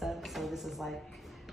stuff. So this is like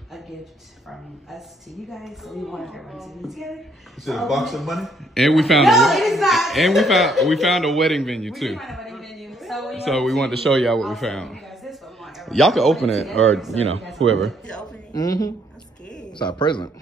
a gift from us to you guys. So we wanted everyone to be together. Is it a box of money? And we found No, a, it is not. and we found we found a wedding venue too. did find a wedding venue. So we, So we wanted to show y'all what we found. you guys this, but we want everyone Y'all can open it, or you know, whoever. open it. Open it. Mm-hmm. I'm scared. It's our present.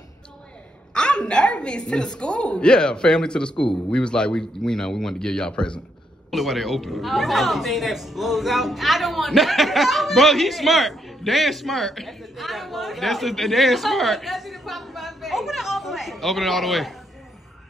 I'm nervous to the school. Yeah, family to the school. We was like, we, we you know, we wanted to give y'all a present. Only why they open. Anything that blows out. I don't want nothing. Bro, he's smart. Dan smart. I don't want That's the Dan smart. nothing to pop in my face. Open it all the way. Open it all the way.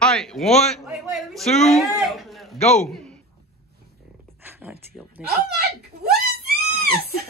All right, one, Wait, wait, two, go. Auntie, open it. Oh my, what is this?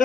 I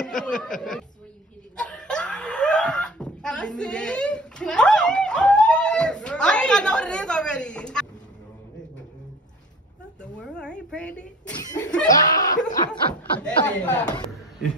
what the world? I ain't pregnant.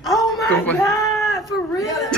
oh my god, for real?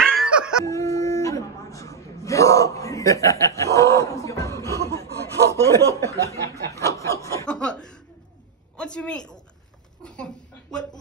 what you mean? What?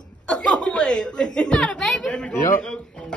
Oh, wait, wait. You got a baby? Yep.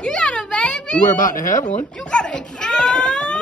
You got a baby? We're about to have one. You got a kid?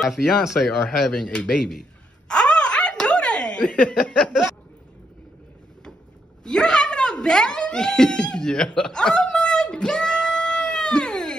My fiance are having a baby. Oh, I knew that. You're having a baby? yeah. Oh my god!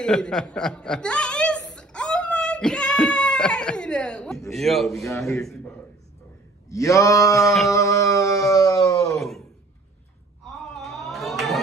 That is, oh my god! Yep. What we got here? Yo! Yay! Okay, okay, okay. I knew it, I knew it. I didn't tell you. I told everybody. Is it a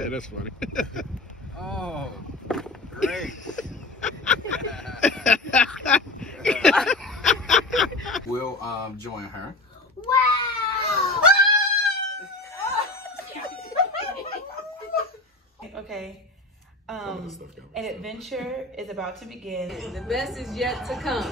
that's funny. Oh, great. We'll um join her. Wow. Okay. Um, an adventure is about to begin. The best is yet to come.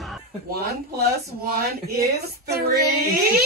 One plus one is three.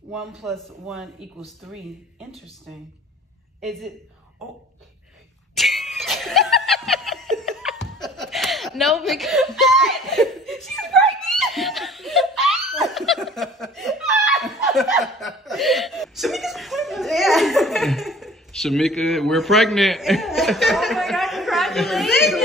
One plus one equals three. Interesting. Is it? Oh, No, because she's pregnant. Shameka's pregnant. Yeah. Shameka, we're pregnant. Oh Baby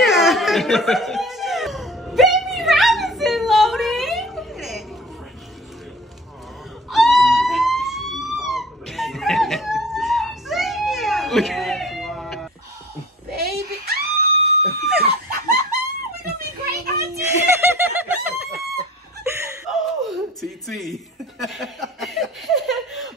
TT.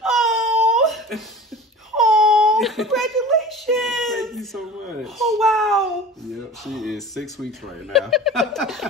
oh, oh! Thank you so much. Oh wow. Yep, she is six weeks right now.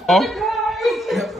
oh.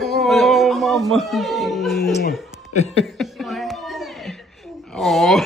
Oh, oh, mama. oh.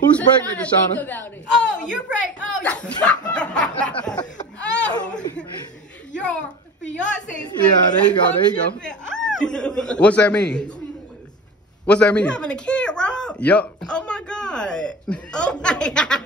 Who's pregnant, Think Deshauna? about it. Oh, you're pregnant. Oh, oh, your fiance is pregnant. Yeah, there you go, there you go. I'm tripping. Oh, What's that mean? What's that mean? you having a kid, Rob? Yup. Oh my god. Oh my god.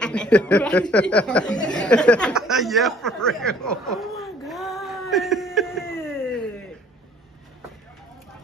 yeah, for real. Oh my god.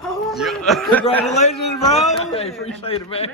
Oh my God. Congratulations, bro. Hey, appreciate it, man.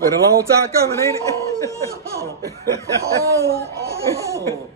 Been a long time coming, ain't it? Oh, Congratulations. Oh, oh.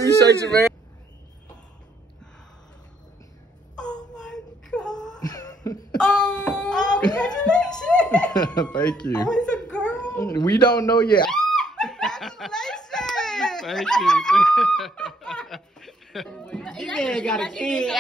Appreciate you, man. Oh my god. Oh, congratulations. Thank you. Oh, it's a girl. We don't know yet. Congratulations. Thank you. You got a kid.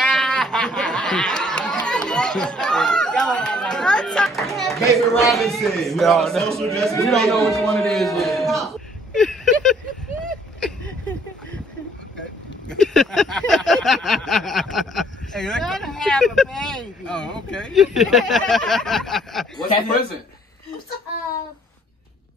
Baby Robinson. We got a social justice. We don't know which one it is yet. Hey, that Gonna have a baby. Oh, okay. What's the present? Uh,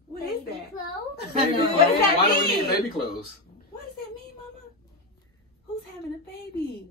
What is baby that? clothes. Baby What clothes. does that Why do we mean? need baby clothes? What does that mean, Mama? Who's having a baby?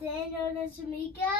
Daniel and Shameka.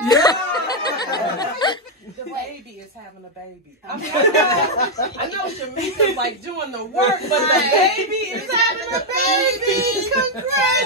The baby is having a baby. I mean, I know, I know Shameka's like doing the work, but the baby is having a baby. Congratulations!